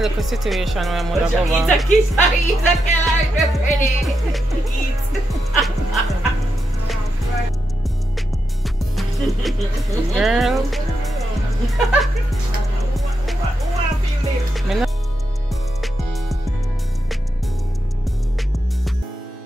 look a situation where I'm gonna go Eat a eat a kill, ready. Eat. Girl.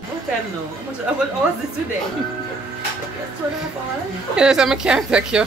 What time now? How much- how much- how was today? Just two and a half hours. Yes, I can't take you.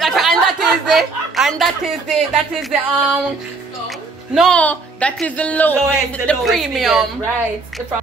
That, and that is the and that is the that is the um no that is the low Lowest, the, the the lowest premium figure. right the from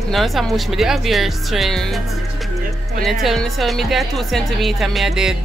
No, it's a much me. They have strength. When they tell me, tell me they're two centimeter, me I did.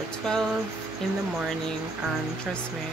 It's 12 in the morning, and trust me,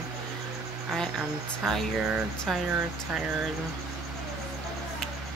I am tired, tired, tired.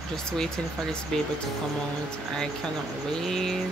Just waiting for this baby to come out. I cannot wait.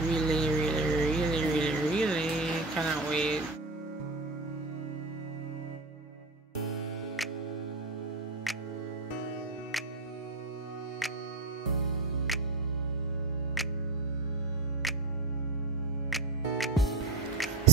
Really, really, really, really, really cannot wait.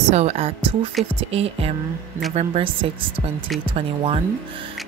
So at 2:50 a.m. November 6, 2021,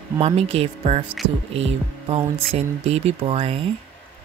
mommy gave birth to a bouncing baby boy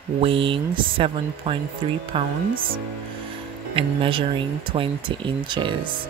weighing 7.3 pounds and measuring 20 inches.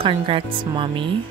Congrats, mommy.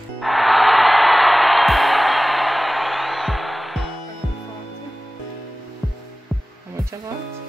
How much about?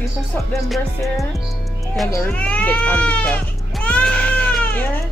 See if I suck them breasts here. They're gonna get handicapped. Yeah?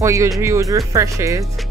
Or you would, you would refresh it.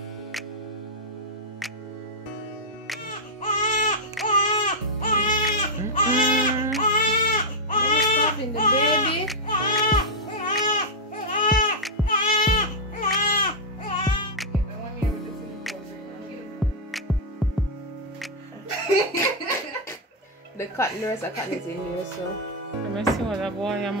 the cat nurse, I can't in here, so. I'm going to see what that boy I'm